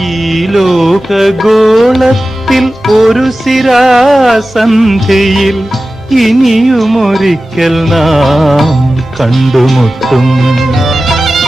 ഈ ലോകഗോളത്തിൽ ഒരു സിരാസന്ധിയിൽ ഇനിയുമൊരിക്കൽ നാം കണ്ടുമുട്ടും.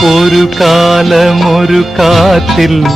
ഒരു കാലമൊരു കാറ്റിൽ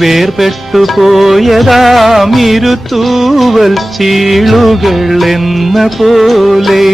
വേർപെട്ടു പോയതാം ഇരുത്തൂവൽ ചീളുകൾ എന്ന പോലെ.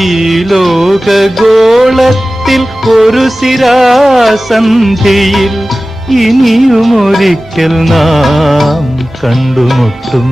ഈ ലോകഗോളത്തിൽ ഒരു സിരാസന്ധിയിൽ ഇനിയുമൊരിക്കൽ നാം കണ്ടുമുട്ടും.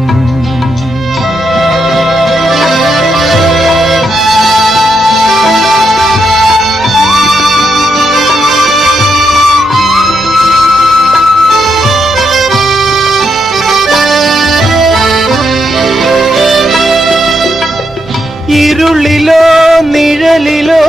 ഇരുളിലോ നിഴലിലോ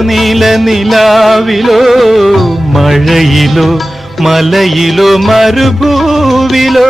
നീലനിലാവിലോ മഴയിലോ മലയിലോ മരുഭൂവിലോ.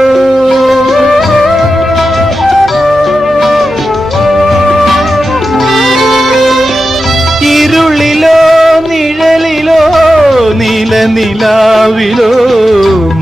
ഇരുളിലോ നിഴലിലോ നിലനിലാവിലോ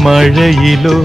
മഴയിലോ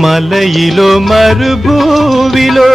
മലയിലോ മരുഭൂവിലോ.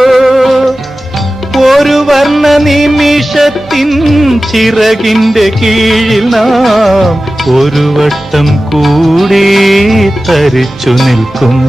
ഒരു വർണ നിമിഷത്തിൻ ചിറകിന്റെ കീഴിൽ നാം ഒരു വട്ടം കൂടി തരിച്ചു നിൽക്കും.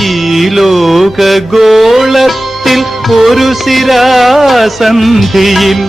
ഈ ലോക ഗോളത്തിൽ ഒരു സിരാസന്ധിയിൽ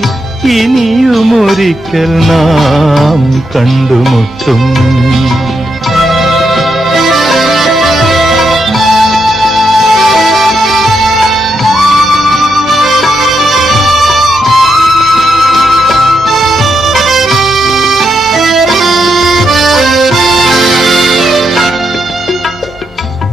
ഇനിയുമൊരിക്കൽ നാം കണ്ടുമുട്ടും.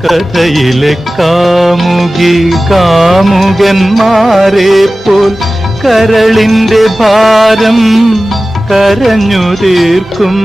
കഥയിലെ കാമുകി കാമുകന്മാരെ പോൽ കരളിന്റെ ഭാരം കരഞ്ഞു തീർക്കും.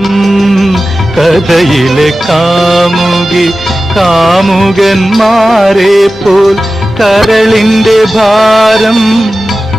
കഥയിലെ കാമുകി കാമുകന്മാരെ പോൽ കരളിന്റെ ഭാരം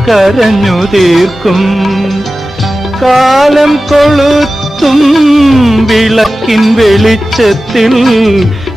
കരഞ്ഞു തീർക്കും. കാലം കൊളുത്തും വിളക്കിൻ വെളിച്ചത്തിൽ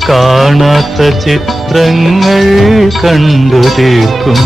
കാണാത്ത ചിത്രങ്ങൾ കണ്ടു തീർക്കും.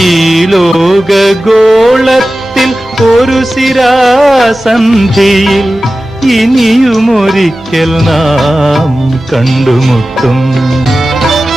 ഈ ലോകഗോളത്തിൽ ഒരു സിരാസന്ധിയിൽ ഇനിയുമൊരിക്കൽ നാം കണ്ടുമുട്ടും.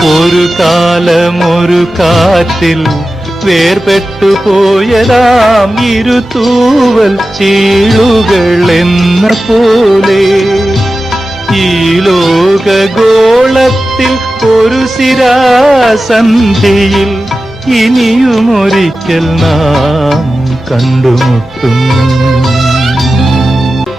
ഒരു കാലം ഒരു കാറ്റിൽ വേർപെട്ടു പോയതാം ഇരുത്തൂവൽ ചീളുകൾ എന്ന പോലെ. ഈ ലോകഗോളത്തിൽ ഒരു സിരാസന്ധിയിൽ ഇനിയുമൊരിക്കൽ നാം കണ്ടുമുട്ടും.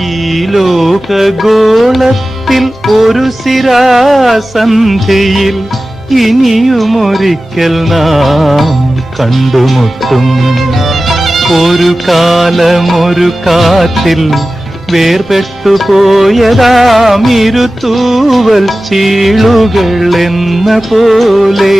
ഈ ലോകഗോളത്തിൽ ഒരു സിരാസന്ധിയിൽ ഇനിയുമൊരിക്കൽ നാം കണ്ടുമുട്ടും. ഒരു കാലമൊരു കാറ്റിൽ വേർപെട്ടു പോയതാം ഇരുത്തൂവൽ ചീളുകൾ എന്ന പോലെ.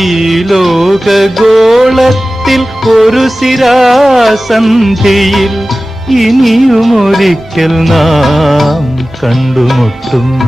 ഈ ലോകഗോളത്തിൽ ഒരു സിരാസന്ധിയിൽ ഇനിയുമൊരിക്കൽ നാം കണ്ടുമുട്ടും.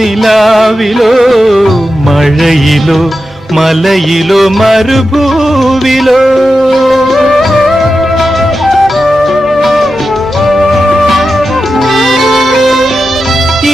നീലനിലാവിലോ മഴയിലോ മലയിലോ മരുഭൂവിലോ.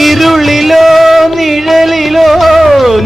ഇരുളിലോ നിഴലിലോ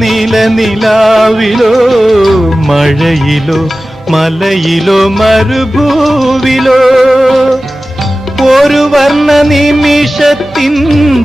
നിലനിലാവിലോ മഴയിലോ മലയിലോ മരുഭൂവിലോ. ഒരു വർണ നിമിഷത്തിൻ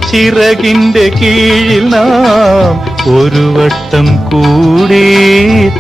ചിറകിന്റെ കീഴിൽ നാം ഒരു വട്ടം കൂടി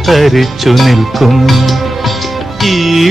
തരിച്ചു നിൽക്കും ഈ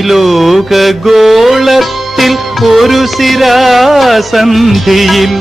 ലോകഗോളത്തിൽ ഒരു സിരാസന്ധിയിൽ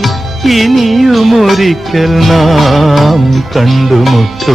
ഇനിയുമൊരിക്കൽ നാം കണ്ടുമുട്ടും.「ഈ ലോകഗോളത്തിൽ ഒരു സിരാസന്ധിയിൽ ഇനിയുമൊരിക്കൽ നാം കണ്ടുമുട്ടും.「ഈ ലോകഗോളത്തിൽ ഒരു സിരാസന്ധിയിൽ ഇനിയുമൊരിക്കൽ നാം കണ്ടുമുട്ടും.」ഈ ലോകഗോളത്തിൽ ഒരു സിരാസന്ധിയിൽ ഇനിയുമൊരിക്കൽ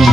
നാം കണ്ടുമുട്ടും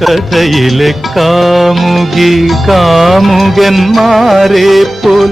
കഥയിലെ കാമുകി കാമുകന്മാരെ പോൽ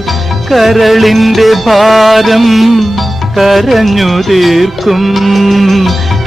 കരളിന്റെ ഭാരം കരഞ്ഞു തീർക്കും.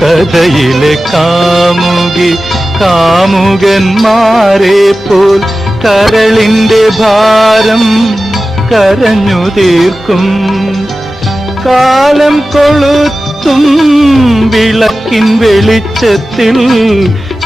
കഥയിലെ കാമുകി കാമുകന്മാരെ പോൽ കരളിന്റെ ഭാരം കരഞ്ഞു തീർക്കും. കാലം കൊളുത്തും വിളക്കിൻ വെളിച്ചത്തിൽ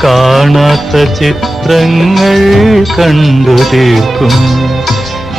കാണാത്ത ചിത്രങ്ങൾ കണ്ടു തീർക്കും.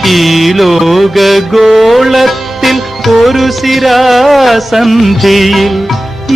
ഈ ലോകഗോളത്തിൽ ഒരു സിരാസന്ധിയിൽ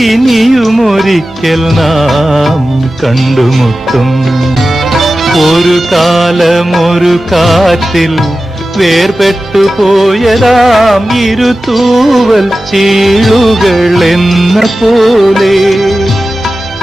ഇനിയുമൊരിക്കൽ നാം കണ്ടുമുട്ടും. ഒരു കാലം ഒരു കാറ്റിൽ വേർപെട്ടു പോയതാം ഇരുതൂവൽ ചീളുകൾ എന്ന പോലെ.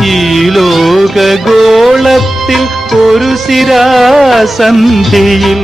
ഈ ലോകഗോളത്തിൽ ഒരു സിരാസന്ധിയിൽ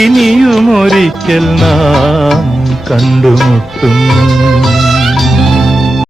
ഇനിയുമൊരിക്കൽ നാം കണ്ടുമുട്ടും.